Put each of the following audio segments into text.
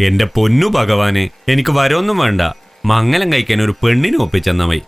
എന്റെ പൊന്നു ഭഗവാനെ എനിക്ക് വരൊന്നും വേണ്ട. മംഗലം കഴിക്കാൻ ഒരു പെണ്ണിനെ ഒപ്പിച്ചെന്ന മതി.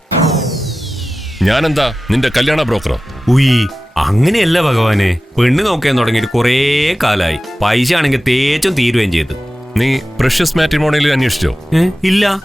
ഞാനെന്താ നിന്റെ കല്യാണ ബ്രോക്കറോ? ഉയ് അങ്ങനെയല്ല ഭഗവാനെ. പെണ്ണ് നോക്കാൻ തുടങ്ങിയിട്ട് കുറേ കാലായി. പൈസ ആണെങ്കിൽ തേച്ചും തീരുകയും ചെയ്തു. നീ പ്രഷ്യസ് മാട്രിമോണിയിൽ അന്വേഷിച്ചോ? ഇല്ല.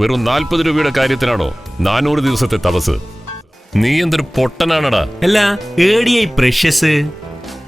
വെറും നാൽപ്പത് രൂപയുടെ കാര്യത്തിനാണോ നാനൂറ് ദിവസത്തെ തപസ്? നീ എന്തൊരു പൊട്ടനാണടാ. അല്ല ഏടിയായി പ്രഷ്യസ്.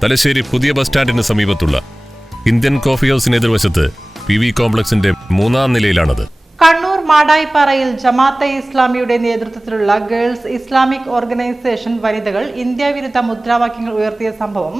തലശ്ശേരി പുതിയ ബസ് സ്റ്റാൻഡിന് സമീപത്തുള്ള ഇന്ത്യൻ കോഫി ഹൗസിന് എതിർവശത്ത് പി വി കോംപ്ലക്സിന്റെ മൂന്നാം നിലയിലാണത്. കണ്ണൂർ മാടായിപ്പാറയിൽ ജമാഅത്തെ ഇസ്ലാമിയുടെ നേതൃത്വത്തിലുള്ള ഗേൾസ് ഇസ്ലാമിക് ഓർഗനൈസേഷൻ വനിതകൾ ഇന്ത്യ വിരുദ്ധ മുദ്രാവാക്യങ്ങൾ ഉയർത്തിയ സംഭവം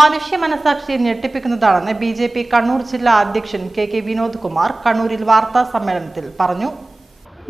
മനുഷ്യ മനസാക്ഷിയെ ഞെട്ടിപ്പിക്കുന്നതാണെന്ന് ബി ജെ പി കണ്ണൂർ ജില്ലാ അധ്യക്ഷൻ കെ കെ വിനോദ് കുമാർ കണ്ണൂരിൽ വാർത്താ സമ്മേളനത്തിൽ പറഞ്ഞു.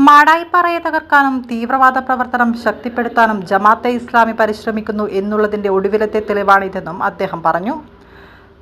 മാടായിപ്പാറയെ തകർക്കാനും തീവ്രവാദ പ്രവർത്തനം ശക്തിപ്പെടുത്താനും ജമാഅത്തെ ഇസ്ലാമി പരിശ്രമിക്കുന്നു എന്നുള്ളതിന്റെ ഒടുവിലത്തെ തെളിവാണിതെന്നും അദ്ദേഹം പറഞ്ഞു.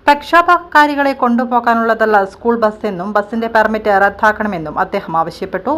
പ്രക്ഷോഭകാരികളെ കൊണ്ടുപോകാനുള്ളതല്ല സ്കൂൾ ബസ് എന്നും ബസിന്റെ പെർമിറ്റ് റദ്ദാക്കണമെന്നും അദ്ദേഹം ആവശ്യപ്പെട്ടു.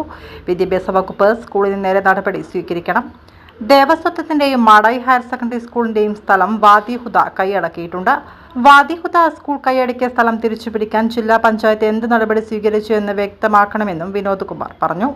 വിദ്യാഭ്യാസ വകുപ്പ് സ്കൂളിന് നേരെ നടപടി സ്വീകരിക്കണം. ദേവസ്വത്വത്തിന്റെയും മാടായി ഹയർ സെക്കൻഡറി സ്കൂളിന്റെയും സ്ഥലം വാദിഹുദ കൈയടക്കിയിട്ടുണ്ട്. വാദിഹുദ സ്കൂൾ കൈയടക്കിയ സ്ഥലം തിരിച്ചുപിടിക്കാൻ ജില്ലാ പഞ്ചായത്ത് എന്ത് നടപടി സ്വീകരിച്ചു എന്ന് വ്യക്തമാക്കണമെന്നും വിനോദ് കുമാർ പറഞ്ഞു.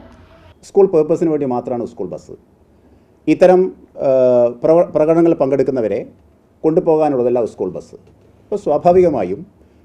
സ്കൂൾ പേർപ്പസിന് വേണ്ടി മാത്രമാണ് സ്കൂൾ ബസ്. ഇത്തരം പ്രകടനങ്ങളിൽ പങ്കെടുക്കുന്നവരെ കൊണ്ടുപോകാനുള്ളതല്ല സ്കൂൾ ബസ്. അപ്പോൾ സ്വാഭാവികമായും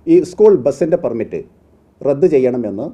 ഈ സ്കൂൾ ബസ്സിന്റെ പെർമിറ്റ് റദ്ദ് ചെയ്യണമെന്ന്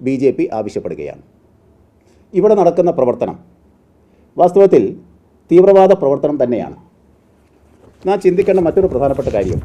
ബി ജെ പി ആവശ്യപ്പെടുകയാണ്. ഇവിടെ നടക്കുന്ന പ്രവർത്തനം വാസ്തവത്തിൽ തീവ്രവാദ പ്രവർത്തനം തന്നെയാണ്. നാം ചിന്തിക്കേണ്ട മറ്റൊരു പ്രധാനപ്പെട്ട കാര്യം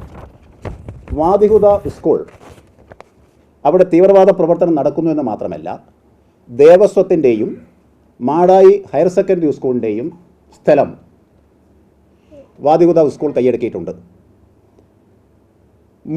വാദിഹുദ സ്കൂൾ അവിടെ തീവ്രവാദ പ്രവർത്തനം നടക്കുന്നു എന്ന് മാത്രമല്ല ദേവസ്വത്തിന്റെയും മാടായി ഹയർ സെക്കൻഡറി സ്കൂളിന്റെയും സ്ഥലം വാദിഹുദ സ്കൂൾ കൈയടക്കിയിട്ടുണ്ട്.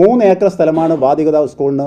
മൂന്ന് ഏക്കർ സ്ഥലമാണ് വാദികത സ്കൂളിന്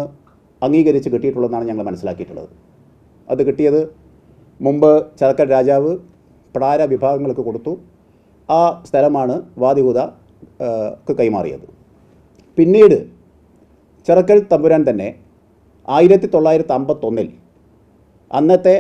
അംഗീകരിച്ച് കിട്ടിയിട്ടുള്ളതെന്നാണ് ഞങ്ങൾ മനസ്സിലാക്കിയിട്ടുള്ളത്. അത് കിട്ടിയത് മുമ്പ് ചരക്കൽ രാജാവ് പ്രാര വിഭാഗങ്ങൾക്ക് കൊടുത്തു. ആ സ്ഥലമാണ് വാദികുതക്ക് കൈമാറിയത്. പിന്നീട് ചെറുക്കൽ തമ്പുരാൻ തന്നെ ആയിരത്തി തൊള്ളായിരത്തി അമ്പത്തൊന്നിൽ അന്നത്തെ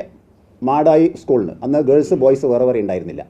മാടായി സ്കൂളിന് അന്ന് ഗേൾസ് ബോയ്സ് വേറെ വേറെ ഉണ്ടായിരുന്നില്ല.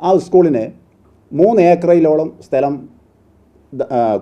ആ സ്കൂളിന് മൂന്ന് ഏക്കറയിലോളം സ്ഥലം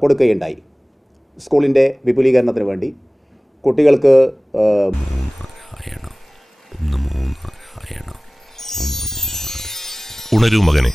കൊടുക്കുകയുണ്ടായി. സ്കൂളിന്റെ വിപുലീകരണത്തിന് വേണ്ടി കുട്ടികൾക്ക് ഉണരൂ മകനെ.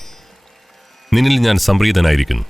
നിന്നിൽ ഞാൻ സംപ്രീതനായിരിക്കുന്നു.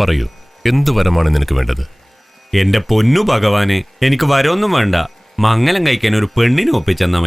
പറയൂ എന്ത് വരമാണ് നിനക്ക് വേണ്ടത്? എന്റെ പൊന്നു ഭഗവാനെ എനിക്ക് വരൊന്നും വേണ്ട. മംഗലം കഴിക്കാൻ ഒരു പെണ്ണിനെ ഒപ്പിച്ചെന്ന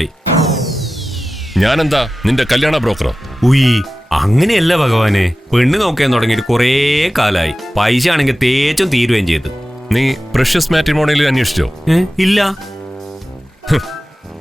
ഞാനെന്താ നിന്റെ കല്യാണ ബ്രോക്കറോ? ഉയ് അങ്ങനെയല്ല ഭഗവാനെ. പെണ്ണ് നോക്കാൻ തുടങ്ങിയിട്ട് കുറേ കാലായി. പൈസ ആണെങ്കിൽ തേച്ചും തീരുകയും ചെയ്തു. നീ പ്രഷ്യസ് മാട്രിമോണിയിൽ അന്വേഷിച്ചോ? ഇല്ല.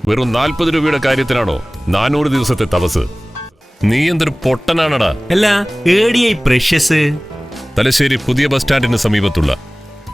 വെറും നാൽപ്പത് രൂപയുടെ കാര്യത്തിനാണോ നാനൂറ് ദിവസത്തെ തപസ്? നീ എന്തൊരു പൊട്ടനാണടാ. അല്ല ഏടിയായി പ്രഷ്യസ് തലശ്ശേരി പുതിയ ബസ് സ്റ്റാൻഡിന് സമീപത്തുള്ള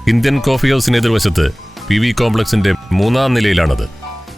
ഇന്ത്യൻ കോഫി ഹൗസിന് എതിർവശത്ത് പി വി കോംപ്ലക്സിന്റെ മൂന്നാം നിലയിലാണത്.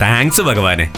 താങ്ക്സ് ഭഗവാനെ.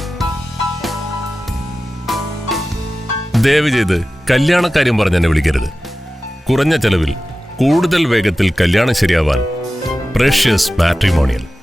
ദയവ് ചെയ്ത് കല്യാണക്കാര്യം പറഞ്ഞ് എന്നെ വിളിക്കരുത്. കുറഞ്ഞ ചെലവിൽ കൂടുതൽ വേഗത്തിൽ കല്യാണം ശരിയാവാൻ പ്രഷ്യസ് മാട്രിമോണിയൽ.